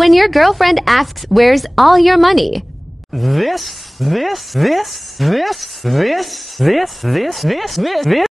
When your girlfriend asks, Where's all your money? This, this, this, this, this, this, this, this, this, this.